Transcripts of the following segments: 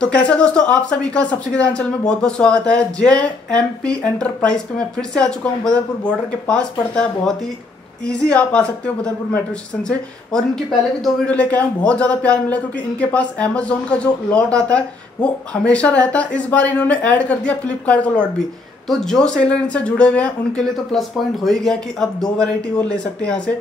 तो कैसा दोस्तों, आप सभी का सबसे चैनल में बहुत बहुत स्वागत है। जे एम पी एंटरप्राइज पे मैं फिर से आ चुका हूँ। बदरपुर बॉर्डर के पास पड़ता है, बहुत ही इजी आप आ सकते हो बदरपुर मेट्रो स्टेशन से। और इनकी पहले भी दो वीडियो लेके आए हूँ, बहुत ज़्यादा प्यार मिला क्योंकि इनके पास अमेजोन का जो लॉट आता है, वो हमेशा रहता है। इस बार इन्होंने ऐड कर दिया फ्लिपकार्ट का लॉट भी। तो जो सेलर इनसे जुड़े हुए हैं, उनके लिए तो प्लस पॉइंट हो ही गया कि अब दो वैरायटी वो ले सकते हैं यहाँ से।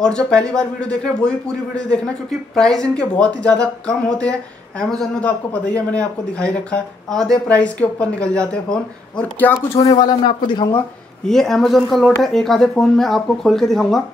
और जो पहली बार वीडियो देख रहे हैं वही पूरी वीडियो देखना क्योंकि प्राइस इनके बहुत ही ज़्यादा कम होते हैं। अमेजोन में तो आपको पता ही है, मैंने आपको दिखाई रखा है। आधे प्राइस के ऊपर निकल जाते हैं फ़ोन और क्या कुछ होने वाला है, मैं आपको दिखाऊँगा। ये अमेजोन का लॉट है, एक आधे फ़ोन में आपको खोल के दिखाऊँगा।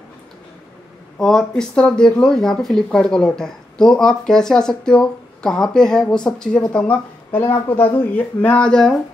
और इस तरफ़ देख लो, यहाँ पे फ्लिपकार्ट का लॉट है। तो आप कैसे आ सकते हो, कहाँ पे है, वो सब चीज़ें बताऊँगा। पहले मैं आपको बता दूँ, ये, मैं आ जाया हूँ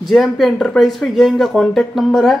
जे एम पी एंटरप्राइज पे। ये इनका कॉन्टैक्ट नंबर है,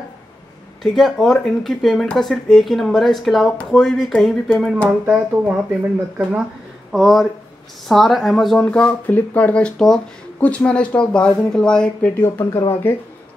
ठीक है? और इनकी पेमेंट का सिर्फ़ एक ही नंबर है। इसके अलावा कोई भी कहीं भी पेमेंट माँगता है तो वहाँ पेमेंट मत करना। और सारा अमेजोन का फ्लिपकार्ट का स्टॉक कुछ मैंने स्टॉक बाहर भी निकलवाया एक पेटी ओपन करवा के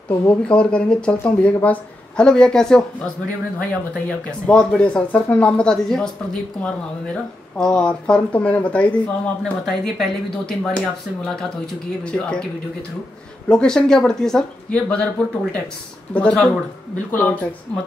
तो वो भी कवर करेंगे। चलता हूँ भैया के पास। हेलो भैया कैसे हो? बस बढ़िया विनीत भाई आप बताइए आप कैसे बहुत बढ़िया सर। सर अपना नाम बता दीजिए। बस प्रदीप कुमार नाम है मेरा। और फर्म तो मैंने बताई दी फॉर्म आपने बताई दी पहले भी दो तीन बारी आपसे मुलाकात हो चुकी है वीडियो। आपकी वीडियो के थ्रू। लोकेशन क्या पड़ती है सर? ये Badarpur toll tax Badarpur road. बिल्कुल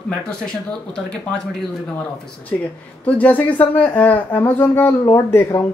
मेट्रो स्टेशन तो उतर के पाँच मिनट की दूरी पे हमारा ऑफ़िस है। ठीक है। तो जैसे कि सर मैं अमेजोन का लॉट देख रहा हूँ।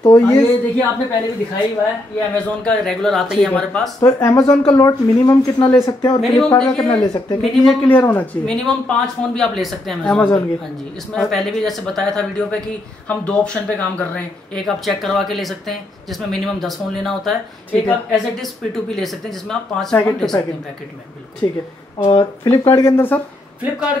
तो ये ये देखिए आपने पहले भी दिखाई हुआ है ये अमेजोन का रेगुलर आता ही है हमारे पास। तो अमेजोन का लॉट मिनिमम कितना ले सकते हैं और फ्लिपकार्ट का कितना ले सकते हैं? ये क्लियर होना चाहिए? मिनिमम पाँच फ़ोन भी आप ले सकते हैं अमेजोन के। हाँ जी इसमें और... पहले भी जैसे बताया था वीडियो पे कि हम दो ऑप्शन पे काम कर रहे हैं। एक आप चेक करवा के ले सकते हैं जिसमें मिनिमम दस फ़ोन लेना होता है। एक आप as it is P to P ले सकते हैं जिसमें आप पाँच ले सकते हैं पैकेट में ठीक है। और फ्लिपकार्ट के अंदर सर? फ्लिपकार्ट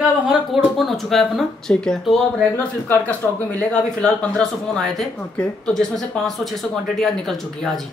का अब हमारा कोड ओपन हो चुका है अपना। ठीक है। तो अब रेगुलर फ्लिपकार्ट का स्टॉक में मिलेगा। अभी फ़िलहाल 1500 फ़ोन आए थे। ओके तो जिसमें से 500 600 क्वांटिटी आज निकल चुकी है आज ही।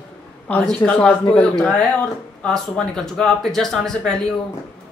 आज ही कल आज निकल उतरा है और आज सुबह निकल चुका है। आपके जस्ट आने से पहले ही वो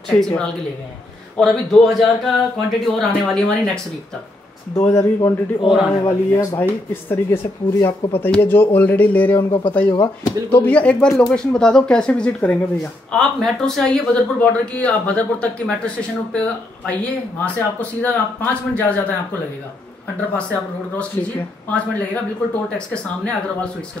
टैक्सी बना के ले गए हैं। और अभी 2000 का क्वान्टिटी और आने वाली है हमारी नेक्स्ट वीक तक। 2000 की क्वांटिटी और आने वाली है। भाई इस तरीके से पूरी आपको पता ही है। जो ऑलरेडी ले रहे हैं उनको पता ही होगा। तो भैया एक बार लोकेशन बता दो कैसे विज़िट करेंगे भैया? आप मेट्रो से आइए बदरपुर बॉर्डर की आप बदरपुर तक की मेट्रो स्टेशन पे आइए। वहाँ से आपको सीधा आप पाँच मिनट ज़्यादा जाता है आपको लगेगा। अंडरपास से आप रोड क्रॉस कीजिए। पाँच मिनट लगेगा। बिल्कुल टोल टैक्स के सामने अग्रवाल स्वीट्स के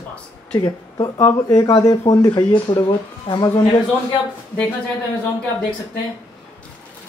पास। ठीक है। तो अब एक आधे फ़ोन दिखाइए थोड़े बहुत। अमेजोन अमेजोन के आप देखना चाहें तो अमेजोन के आप देख सकते हैं।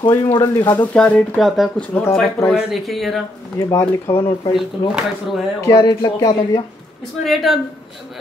कोई मॉडल दिखा दो क्या रेट पे आता है कुछ बता दो फाइव है प्राइस देखिए ये रहा। ये बाहर लिखा हुआ note price Note five Pro है क्या रेट लग क्या आता भैया? इसमें रेट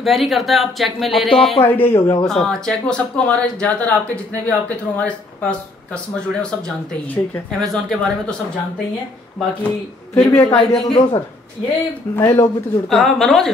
वेरी करता है आप चेक में ले रहे तो आपको आइडिया ही हो गया होगा सर हाँ चेक वो सबको हमारे ज़्यादातर आपके जितने भी आपके थ्रू हमारे पास कस्टमर जुड़े हैं वो सब जानते ही ठीक है। अमेजोन के बारे में तो सब जानते ही हैं बाकी फिर भी एक तो आइडिया तो दो सर। ये नए लोग भी तो जुड़ते हैं। मनोज?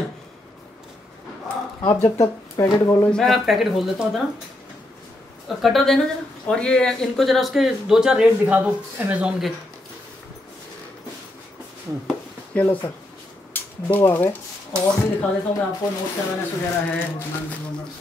आप जब तक पैकेट बोलो मैं पैकेट खोल देता हूँ इतना। कटर देना जरा और ये इनको जरा उसके दो चार रेट दिखा दो अमेजोन के। ये लो सर दो आ गए। और भी दिखा देता हूँ मैं आपको नोट सेवन एस वगैरह है।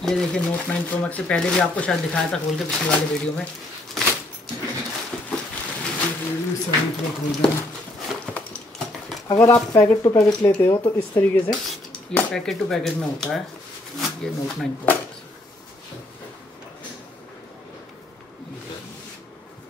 ये देखिए नोट नाइन प्रो मैक्स से पहले भी आपको शायद दिखाया था खोल के पिछली वाले वीडियो में। अगर आप पैकेट टू पैकेट लेते हो तो इस तरीके से ये पैकेट टू पैकेट में होता है ये नोट नाइन प्रो मैक्स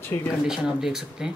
ठीक है। कंडीशन आप देख सकते हैं।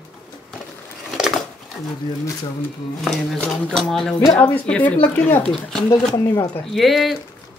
ये अमेजोन का माल है भैया अब इस पे टेप लग के नहीं आती? अंदर जो पन्नी में आता है। ये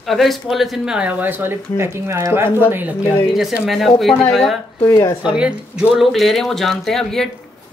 अगर इस पॉलिथीन में आया हुआ है इस वाली पैकिंग में आया तो हुआ है तो नहीं लग के आती। जैसे मैंने आपको ये दिखाया तो ये ऐसे अब ये जो लोग ले रहे हैं वो जानते हैं। अब ये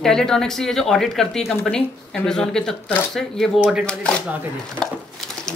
टेलीट्रॉनिक से ये जो ऑडिट करती है कंपनी अमेजोन के तरफ़ से ये वो ऑडिट वाली टेप ला के देती है।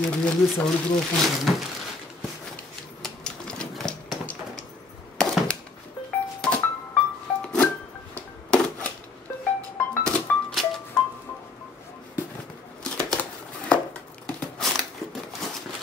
ये रियलमी सेवन प्रो ओपन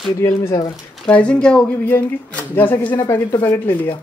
ये रियलमी सेवन प्राइसिंग क्या होगी भैया इनकी? जैसे किसी ने पैकेट टू पैकेट ले लिया।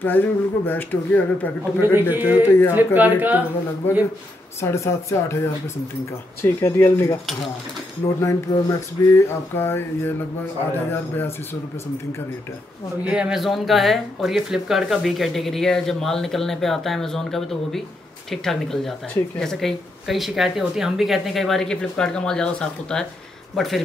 प्राइस में बिल्कुल बेस्ट होगी अगर पैकेट टू पैकेट लेते हो तो ये आपका रेट होगा लगभग साढ़े सात से आठ हज़ार रुपये समथिंग का। ठीक है रियलमी का। हाँ नोट नाइन प्रो मैक्स भी आपका ये लगभग आठ हज़ार बयासी सौ रुपये समथिंग का रेट है। और ये अमेजोन का है और ये फ्लिपकार्ट का बी कैटेगरी है। जब माल निकलने पे आता है अमेजोन का भी तो वो भी ठीक ठाक निकल जाता है। है। जैसे कई कई शिकायतें होती हैं। हम भी कहते हैं कई बार कि फ्लिपकार्ट का माल ज़्यादा साफ़ होता है। बट फिर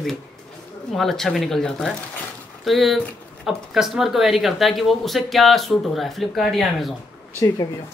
भी माल अच्छा भी निकल जाता है। तो ये अब कस्टमर को वेरी करता है कि वो उसे क्या सूट हो रहा है फ्लिपकार्ट या अमेजोन ठीक है भैया।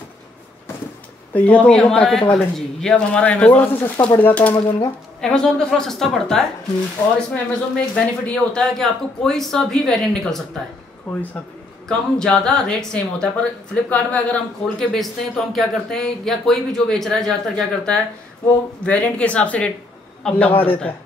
तो ये तो अभी होगा पैकेट वाले। हाँ जी ये अब हमारा थोड़ा सा सस्ता पड़ जाता है अमेजोन का। अमेजोन का थोड़ा सस्ता पड़ता है हम्म। और इसमें अमेजोन में एक बेनिफिट ये होता है कि आपको कोई सा भी वेरिएंट निकल सकता है। कोई सा भी। कम ज़्यादा रेट सेम होता है पर फ्लिपकार्ट में अगर हम खोल के बेचते हैं तो हम क्या करते हैं या कोई भी जो बेच रहा है ज़्यादातर क्या करता है वो वेरिएंट के हिसाब से रेट अब लगा देता है।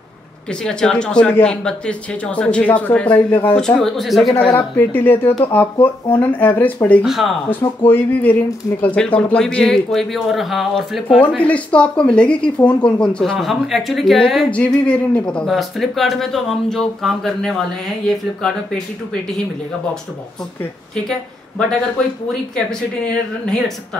किसी का चार चौसठ तीन बत्तीस छह चौसठ हिसाब से प्राइस लगा कुछ देता। भी उस हिसाब से लेकिन अगर आप पेटी लेते हो तो आपको ऑन एन एवरेज पड़ेगी। हाँ। उसमें कोई भी वेरिएंट निकल सकता है कोई मतलब भी कोई भी और हाँ और फ्लिपकार्ट फ़ोन की लिस्ट तो आपको मिलेगी कि फ़ोन कौन कौन से हाँ हम एक्चुअली क्या है जीबी वेरिएंट नहीं पता बस फ्लिपकार्ट में तो हम जो काम करने वाले हैं ये फ्लिपकार्ट में पेटी टू पेटी ही मिलेगा बॉक्स टू बॉक्स ओके ठीक है? बट अगर कोई पूरी कैपेसिटी नहीं, नहीं रख सकता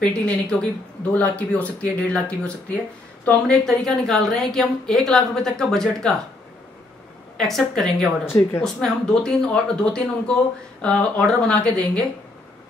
पेटी लेने क्योंकि दो लाख की भी हो सकती है डेढ़ लाख की भी हो सकती है तो हमने एक तरीका निकाल रहे हैं कि हम एक लाख रुपए तक का बजट का एक्सेप्ट करेंगे ऑर्डर उसमें हम दो तीन और- दो तीन उनको ऑर्डर बना के देंगे।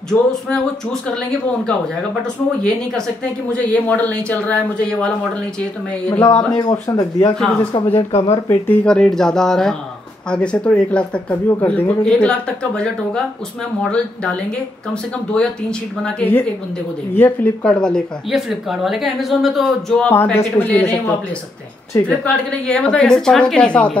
जो उसमें वो चूज़ कर लेंगे वो उनका हो जाएगा। बट उसमें वो ये नहीं कर सकते हैं कि मुझे ये मॉडल नहीं चल रहा है मुझे ये वाला मॉडल नहीं चाहिए तो मैं ये मतलब आपने एक ऑप्शन रख दिया कि हाँ। जिसका बजट कम है पेटी का रेट ज़्यादा आ रहा है। हाँ। आगे से तो एक लाख तक का भी वो कर देंगे एक लाख तक का बजट होगा उसमें हम मॉडल डालेंगे कम से कम दो या तीन शीट बना के एक, एक बंदे को देंगे। ये फ्लिपकार्ट वाले का। ये फ्लिपकार्ट वाले का अमेजोन में तो जो आप पैकेट में ले रहे हैं वो आप ले सकते हैं। फ्लिपकार्ट के लिए ये मतलब ऐसे छाट के नहीं आता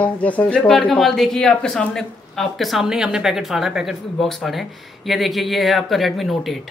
है? जैसे फ्लिपकार्ट का माल देखिए आपके सामने आपके सामने ही हमने पैकेट फाड़ा है पैकेट बॉक्स फाड़े हैं। ये देखिए ये है आपका रेडमी नोट एट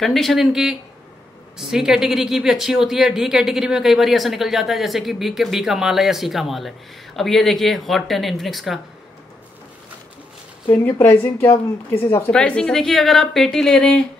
कंडीशन इनकी सी कैटेगरी की भी अच्छी होती है डी कैटेगरी में कई बार ऐसा निकल जाता है जैसे कि बी के बी का माल है या सी का माल है। अब ये देखिए हॉट टेन इन्फिनिक्स का। तो इनकी प्राइसिंग क्या किस हिसाब से प्राइसिंग देखिए अगर आप पेटी ले रहे हैं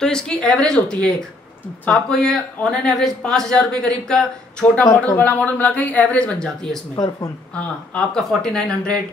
तो इसकी एवरेज होती है एक। अच्छा। आपको ये ऑन एन एवरेज पाँच हज़ार रुपए करीब का छोटा मॉडल बड़ा मॉडल मिला के एवरेज बन जाती है इसमें। पर फ़ोन हाँ आपका फोर्टी नाइन हंड्रेड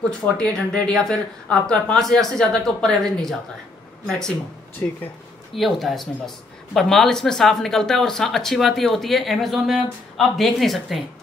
कुछ फोर्टी एट हंड्रेड या फिर आपका पाँच हज़ार से ज़्यादा के ऊपर एवरेज नहीं जाता है मैक्सिमम ठीक है। ये होता है इसमें बस। पर माल इसमें साफ़ निकलता है और अच्छी बात ये होती है अमेजोन में आप- देख नहीं सकते हैं।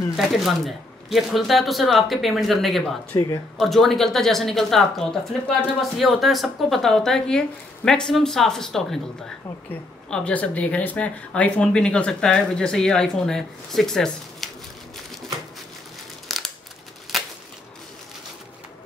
हम्म, पैकेट बंद है। ये खुलता है तो सिर्फ़ आपके पेमेंट करने के बाद। ठीक है। और जो निकलता है जैसे निकलता है आपका होता है। फ्लिपकार्ट में बस ये होता है सबको पता होता है कि ये मैक्सिमम साफ़ स्टॉक निकलता है। ओके। आप जैसे देख रहे हैं इसमें आईफोन भी निकल सकता है जैसे ये आईफोन है सिक्स एस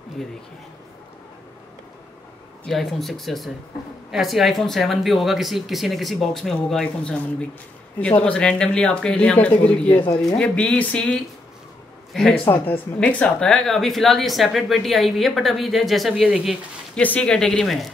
ये देखिए। ये आईफोन सिक्स एस है। ऐसी आईफोन सेवन भी होगा किसी किसी न किसी बॉक्स में होगा आईफोन सेवन भी। ये तो बस रैंडमली आपके लिए हमने खोल दिया है ये बी सी Mix आता है इसमें। मिक्स आता है। अभी फ़िलहाल ये सेपरेट पेटी आई हुई है बट अभी जैसे अब ये देखिए ये सी कैटेगरी में है।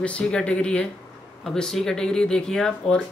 ये सी कैटेगरी है। ये सी कैटेगरी देखिए आप और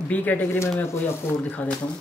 बी कैटेगरी में मैं कोई आपको और दिखा देता हूँ।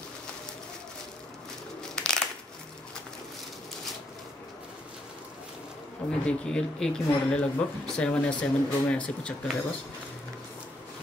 अब ये देखिए एक ही मॉडल है लगभग सेवन है सेवन प्रो में ऐसे कुछ चक्कर है बस।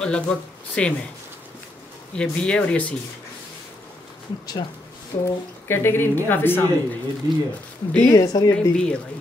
और लगभग सेम है। ये बी है और ये सी है। अच्छा। तो कैटेगरी इनकी काफ़ी सामने है। डी है। सर ये बी डी है भाई।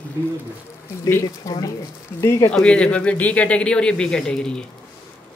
डी है अब ये कैटेगरी देखो डी कैटेगरी और ये बी कैटेगरी है।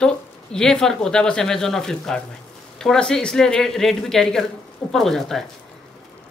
तो ये फ़र्क होता है बस अमेजोन और फ्लिपकार्ट में। थोड़ा सा इसलिए रेट भी कैरी कर ऊपर हो जाता है।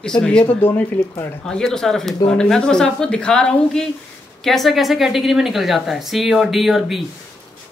इसमें ये तो दोनों ही फ्लिपकार्ट है। हाँ ये तो सारा फ्लिपकार्ट है। मैं तो बस आपको दिखा रहा हूँ कि कैसे कैसे कैटेगरी में निकल जाता है। सी और डी और बी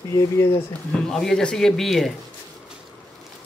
ये भी है जैसे। अब ये जैसे ये बी है।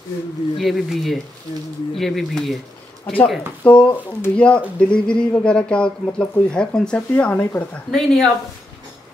ये भी ये भी बी है। ये भी है। ये भी बी है। अच्छा तो भैया डिलीवरी वगैरह क्या मतलब कोई है कॉन्सेप्ट या आना ही पड़ता है? नहीं नहीं आप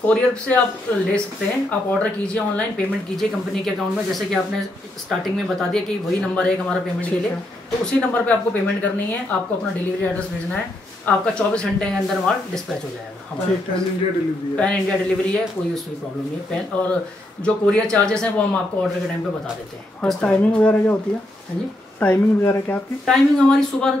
कोरियर से आप ले सकते हैं। आप ऑर्डर कीजिए ऑनलाइन पेमेंट कीजिए कंपनी के अकाउंट में। जैसे कि आपने स्टार्टिंग में बता दिया कि वही नंबर है हमारा पेमेंट के लिए। तो उसी नंबर पे आपको पेमेंट करनी है। आपको अपना डिलीवरी एड्रेस भेजना है। आपका 24 घंटे के अंदर माल डिस्पैच हो जाएगा। हमारे पैन इंडिया डिलीवरी है। पैन इंडिया डिलीवरी है कोई उसकी प्रॉब्लम नहीं है। पैन और जो कोरियर चार्जेस हैं वो हम आपको ऑर्डर के टाइम पे बता देते हैं। और टाइमिंग वगैरह क्या होती है? हाँ जी। टाइमिंग वगैरह क्या आपकी? टाइमिंग हमारी सुबह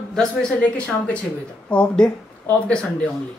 दस बजे से लेकर शाम के छः बजे तक। Off day off day Sunday only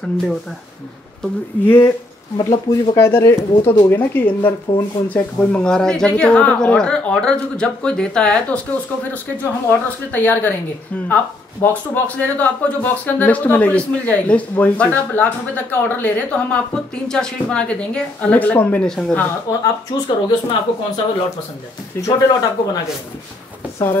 Sunday होता है। तो ये मतलब पूरी बकायदा वो तो दोगे ना कि अंदर फ़ोन कौन से कोई मंगा रहा है? जब तो हाँ, ऑर्डर करेगा। ऑर्डर जो जब कोई देता है तो उसके उसको फिर उसके जो हम ऑर्डर उसके तैयार करेंगे। हम्म। आप बॉक्स टू बॉक्स ले रहे हो तो आपको जो बॉक्स के अंदर है लिस्ट वो तो लिस्ट मिल जाएगी। लिस्ट वही बट आप लाख रुपए तक का ऑर्डर ले रहे हैं तो हम आपको तीन चार शीट बना के देंगे अलग अलग कॉम्बिनेशन हाँ और आप चूज़ करोगे उसमें आपको कौन सा लॉट पसंद है। है। छोटे लॉट आपको बना के देंगे। सारा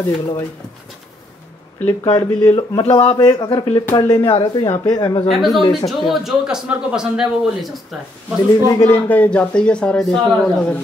देख लो भाई। फ्लिपकार्ट भी ले लो। मतलब आप एक अगर फ्लिपकार्ट लेने आ रहे हो तो यहाँ पे अमेजोन भी ले सकते जो हो। जो कस्टमर को पसंद है वो वो ले सकता है। डिलीवरी के लिए इनका ये जाता ही है सारा देखो।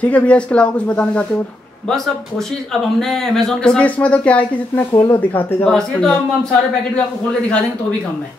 ठीक है भैया इसके अलावा कुछ बताना चाहते हो? बस अब कोशिश अब हमने अमेजोन के क्योंकि साथ इसमें तो क्या है कि जितना खोलो दिखाते जाओ बस ये तो हम हम सारे पैकेट भी आपको खोल के दिखा देंगे तो भी कम है।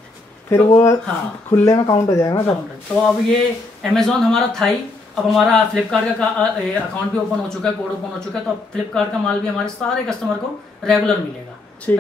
फिर वो हाँ। खुले में काउंट हो जाएगा ना तो अब ये अमेजोन हमारा था ही अब हमारा फ्लिपकार्ट का अकाउंट भी ओपन हो चुका है कोड ओपन हो चुका है तो अब फ्लिपकार्ट का माल भी हमारे सारे कस्टमर को रेगुलर मिलेगा।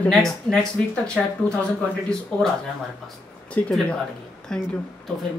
नेक्स्ट नेक्स्ट वीक तक शायद टू थाउज़ेंड क्वान्टिटीज और आ जाए हमारे पास ठीक है फ्लिपकार्ट की। थैंक यू तो फिर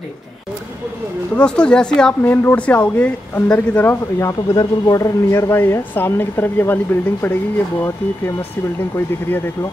देखते हैं। तो दोस्तों जैसे ही आप मेन रोड से आओगे अंदर की तरफ़ यहाँ पे बदरपुर बॉर्डर नियर बाई है। सामने की तरफ़ ये वाली बिल्डिंग पड़ेगी ये बहुत ही फ़ेमस सी बिल्डिंग कोई दिख रही है देख लो।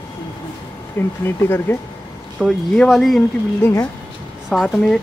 इन्फिनिटी करके। तो ये वाली इनकी बिल्डिंग है। साथ में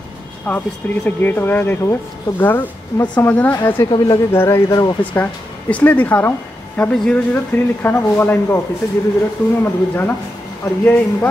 आप इस तरीके से गेट वगैरह देखोगे तो घर मत समझना, ऐसे कभी लगे घर है इधर ऑफ़िस का है। इसलिए दिखा रहा हूँ, यहाँ पे ज़ीरो ज़ीरो थ्री लिखा ना, वो वाला इनका ऑफ़िस है ज़ीरो ज़ीरो टू में मत घुस जाना। और ये इनका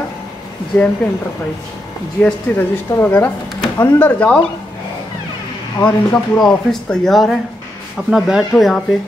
J M K enterprise G S T register वगैरह। अंदर जाओ और इनका पूरा ऑफ़िस तैयार है। अपना बैठो यहाँ पे,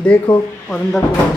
देखो और अंदर पूरा